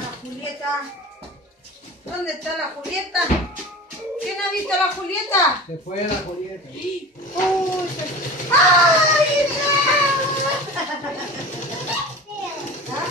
Julieta? ¿Dónde está la Julieta? ¿Quién ha visto a la Julieta? Se fue la Julieta. Uy, se- ¡Ay, no! ¿Ah?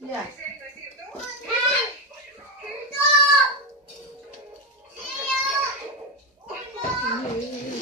Ya. ¿Dónde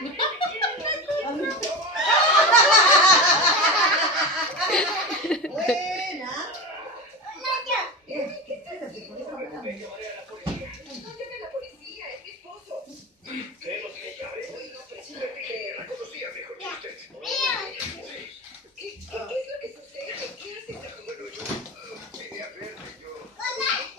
Buena.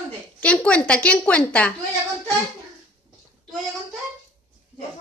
¿Dónde? ¿Quién cuenta? ¿Quién cuenta? ¿Tú vayas a contar? ¿Tú vayas a contar? Ya.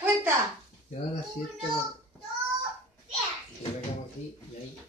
Cuenta. Ya a las 7 va. Yo la como aquí y ahí.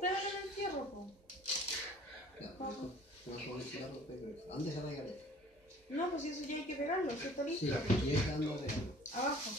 Pero en el entierro, po. ¿Dónde se va a llegar esto? No, pues eso ya hay que pegarlo, ¿cierto? Sí, Listo. aquí está dando de algo. Abajo.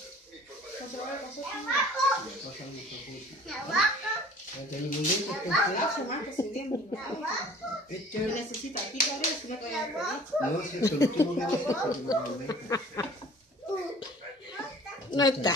No se vaya a pasar sin Y acá está mucho juicio. Más que se. Este Necesita aquí, Karen, si no te vayas a pegar. No, si es el último que no lo veo. No está.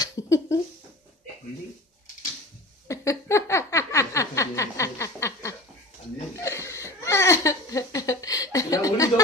¿La abuelita?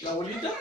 ¿La abuelita?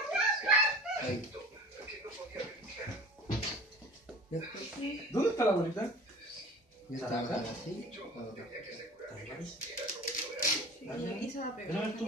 ¿Dónde está la abuelita? ¿Naranja? Sí. Pero a ver tú.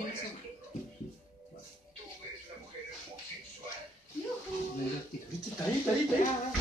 ¿Viste? Está ahí, está ahí, está ahí. ¡Ah!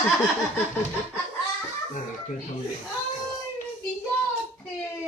¡Ay, me pillaste!